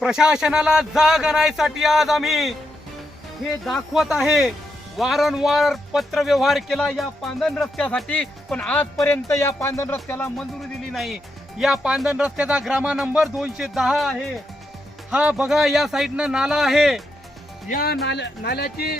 प्रशासनाला जाग आणायसाठी आज आम्ही हे दाखवत आहे. वारंवार पत्र व्यवहार केला या पांदन रस्त्यासाठी पण आजपर्यंत या पांदन रस्त्याला मंजुरी दिली नाही. या पांदन रस्त्याचा ग्रामा नंबर दोनशे दहा आहे. हा बघा या साईडनं नाला आहे. या नाल्या नाल्याची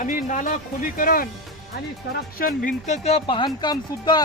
आम्ही नाला खोलीकरण आणि संरक्षण भिंतचं बांधकाम सुद्धा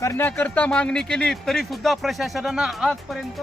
करण्याकरता मागणी केली. तरी सुद्धा प्रशासनानं आजपर्यंत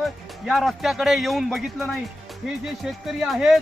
या रस्त्याकडे येऊन बघितलं नाही. हे जे शेतकरी आहेत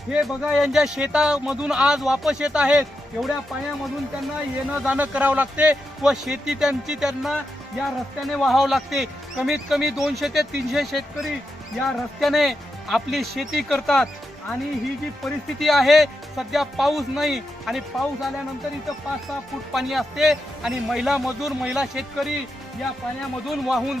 हे बघा यांच्या शेतामधून आज वापस येत आहेत. एवढ्या पाण्यामधून त्यांना येणं जाणं करावं लागते व शेती त्यांची त्यांना या रस्त्याने वाहावं लागते. कमीत कमी दोनशे ते तीनशे शेतकरी या रस्त्याने आपली शेती करतात. आणि ही जी परिस्थिती आहे सध्या पाऊस नाही. आणि पाऊस आल्यानंतर इथं पाच सहा फूट पाणी असते. आणि महिला मजूर महिला शेतकरी या पाण्यामधून वाहून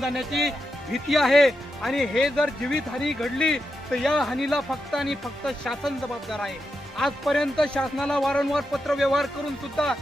जाण्याची भीती आहे. आणि हे जर जीवितहानी घडली तर या हानीला फक्त आणि फक्त शासन जबाबदार आहे. आजपर्यंत शासनाला वारंवार पत्र व्यवहार करून सुद्धा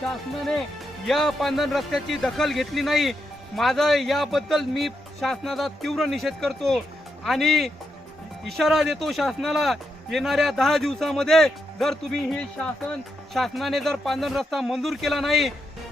शासनाने या पांधन रस्त्याची दखल घेतली नाही. माझा याबद्दल मी शासनाचा तीव्र निषेध करतो आणि इशारा देतो शासनाला येणाऱ्या दहा दिवसामध्ये जर तुम्ही हे शासन शासनाने जर पांधन रस्ता मंजूर केला नाही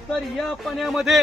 तर या पाण्यामध्ये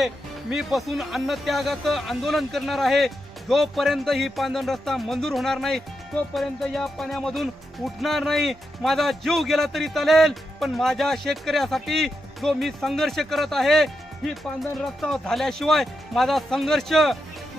मी बसून अन्नत्यागाचं आंदोलन करणार आहे. जोपर्यंत ही पांधन रस्ता मंजूर होणार नाही तोपर्यंत या पाण्यामधून उठणार नाही. माझा जीव गेला तरी चालेल पण माझ्या शेतकऱ्यासाठी जो मी संघर्ष करत आहे ही पांधन रस्ता झाल्याशिवाय माझा संघर्ष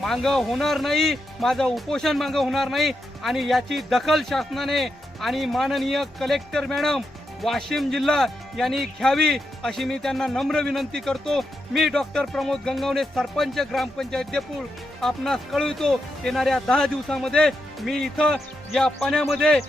मांग होणार नाही माझं उपोषण मांग होणार नाही. आणि याची दखल शासनाने आणि माननीय कलेक्टर मॅडम वाशिम जिल्हा यांनी घ्यावी अशी मी त्यांना नम्र विनंती करतो. मी डॉक्टर प्रमोद गंगावणे सरपंच ग्रामपंचायत देपूळ आपणास कळवितो. येणाऱ्या दहा दिवसामध्ये मी इथं या पाण्यामध्ये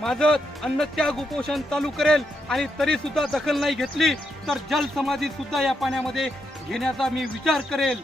माझं अन्नत्याग उपोषण चालू करेल आणि तरी सुद्धा दखल नाही घेतली तर जलसमाधी सुद्धा या पाण्यामध्ये घेण्याचा मी विचार करेल.